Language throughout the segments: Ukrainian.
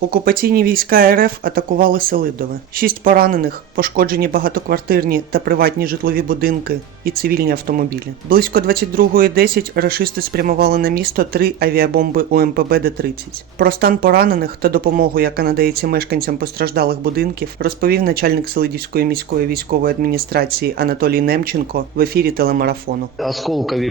Окупаційні війська РФ атакували Селидове. Шість поранених, пошкоджені багатоквартирні та приватні житлові будинки і цивільні автомобілі. Близько 22.10 рашисти спрямували на місто три авіабомби УМПБ Д-30. Про стан поранених та допомогу, яка надається мешканцям постраждалих будинків, розповів начальник Селидівської міської військової адміністрації Анатолій Немченко в ефірі телемарафону. осколкові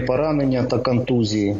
поранення та контузії.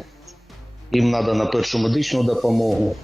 Їм надана першу медичну допомогу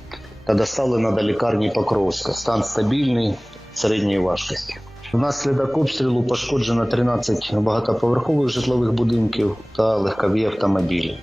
та доставлено до лікарні Покровська. Стан стабільний, середньої важкості. Внаслідок обстрілу пошкоджено 13 багатоповерхових житлових будинків та легкові автомобілі.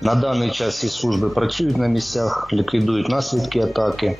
На даний час ці служби працюють на місцях, ліквідують наслідки атаки.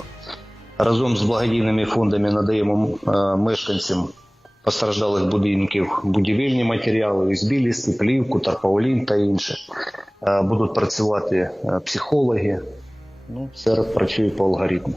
Разом з благодійними фондами надаємо е, мешканцям постраждалих будинків будівельні матеріали, ізбілісти, плівку, тарпаулін та інше. Е, Будуть працювати е, психологи. Ну, все працює по алгоритму.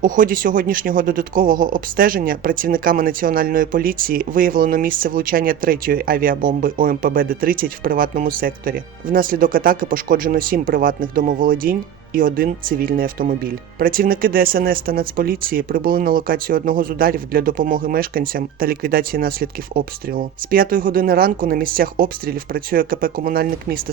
У ході сьогоднішнього додаткового обстеження працівниками національної поліції виявлено місце влучання третьої авіабомби ОМПБ Д-30 в приватному секторі. Внаслідок атаки пошкоджено сім приватних домоволодінь і один цивільний автомобіль. Працівники ДСНС та Нацполіції прибули на локацію одного з ударів для допомоги мешканцям та ліквідації наслідків обстрілу. З п'ятої години ранку на місцях обстрілів працює КП Комунальник міста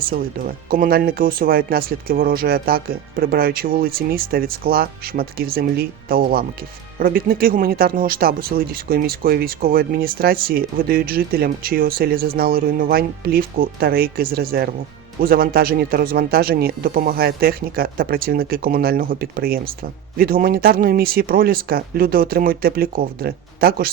Селидове. Комунальники усувають наслідки ворожої атаки, прибираючи вулиці міста від скла, шматків землі та уламків. Робітники гуманітарного штабу Селидівської міської військової адміністрації видають жителям, чиї оселі зазнали руйнувань, плівку та рейки з резерву. У завантаженні та розвантаженні допомагає техніка та працівники комунального підприємства. Від гуманітарної місії Проліска люди отримують теплі ковдри. Також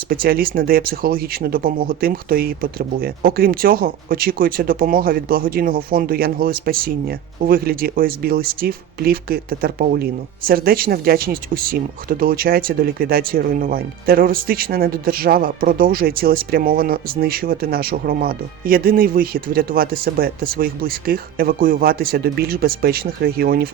спеціаліст надає психологічну допомогу тим, хто її потребує. Окрім цього, очікується допомога від благодійного фонду Янголи Спасіння у вигляді ОСБ листів, плівки та тарпауліну. Сердечна вдячність усім, хто долучається до ліквідації руйнувань. Терористична недодержава продовжує цілеспрямовано знищувати нашу громаду. Єдиний вихід врятувати себе та своїх близьких евакуюватися до більш безпечних регіонів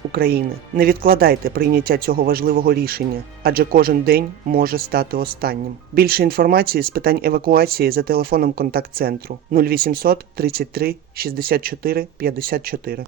України. Не відкладайте прийняття цього важливого рішення, адже кожен день може стати останнім. Більше інформації з питань евакуації за телефоном контакт-центру 0800 33 64 54.